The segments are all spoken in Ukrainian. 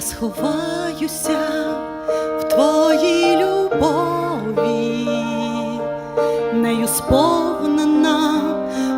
сховаюся в твоїй любові, нею сповнена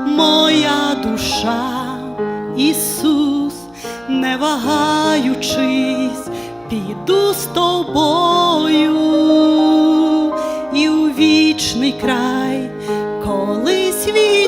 моя душа, Ісус, не вагаючись, піду з тобою і у вічний край колись війду.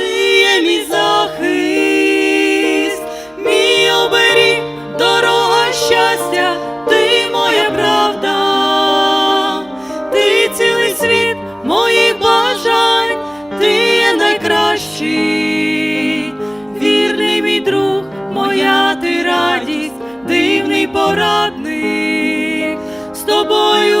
Найкращий, вірний мій друг, моя ти радість, дивний порадник, з тобою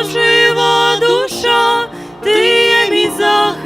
ожива душа, ти є мій захист.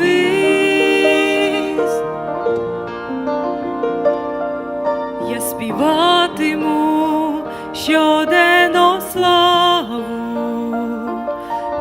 Я співатиму щоденно славу,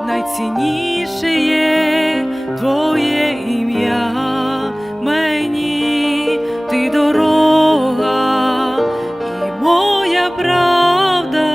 найцінніше є правда,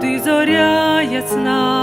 ти зоря ясна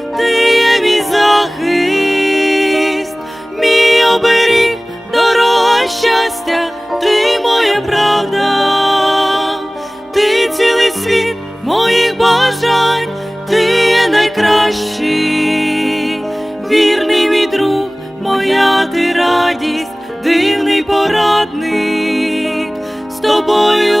дивний порадник, з тобою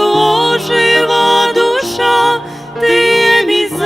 ожива душа, ти є мій захист.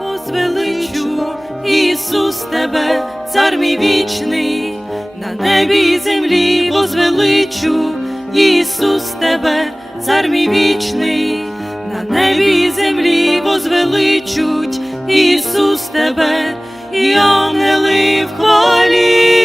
Возвеличу, Ісус тебе, цар мій вічний, на небі і землі возвеличу, Ісус тебе, цар мій вічний, на небі і землі возвеличуть, Ісус тебе, і ангели в хвалі,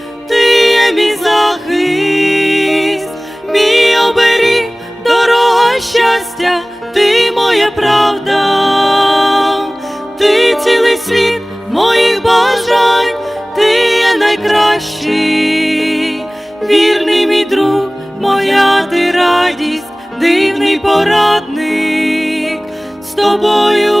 найкращий, вірний мій друг, моя ти радість, дивний порадник, з тобою